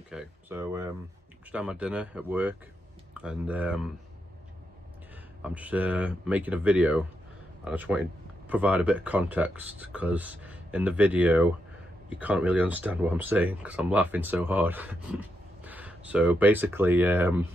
Okay, so um, just had my dinner at work and um, I'm just uh, making a video and I just want to provide a bit of context because in the video you can't really understand what I'm saying because I'm laughing so hard. so basically, um,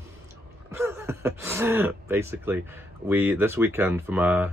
basically we this weekend for my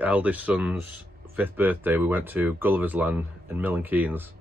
eldest son's fifth birthday we went to Gulliver's Land in Milton Keynes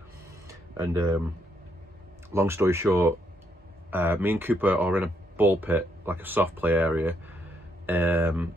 and um, long story short, uh, me and Cooper are in a ball pit, like a soft play area, um,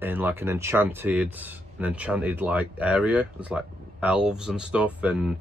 in like an enchanted, an enchanted like area. There's like elves and stuff, and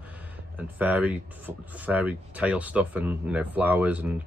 and fairy fairy tale stuff, and you know flowers and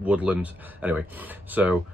woodland. Anyway, so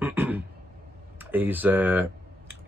he's uh,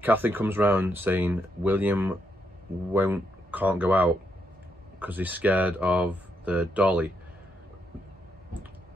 Kathleen comes round saying William won't can't go out because he's scared of dolly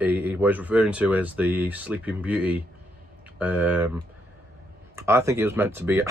he, he, was referring to as the Sleeping Beauty. Um, I think it was meant to be.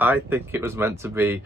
I think it was meant to be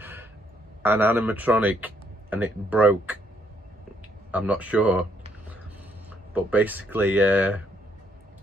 an animatronic, and it broke. I'm not sure, but basically, uh,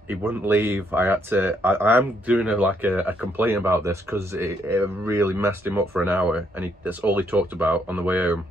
he wouldn't leave. I had to. I, am doing a, like a, a, complaint about this because it, it really messed him up for an hour, and he, that's all he talked about on the way home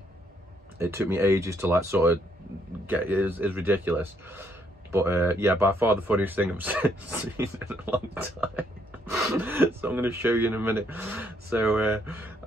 it took me ages to like sort of get is is ridiculous. But uh, yeah, by far the funniest thing I've seen in a long time. so I'm going to show you in a minute. So uh,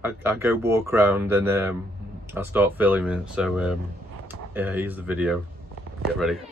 I, I, go walk around and um, I start filming. So um, yeah, here's the video. Get ready.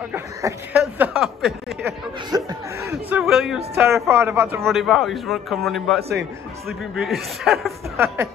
Get that video. so William's terrified. I've had to run him out. He's run, come running back saying, Sleeping Beauty's terrified.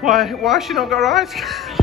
Why, why she not got her eyes?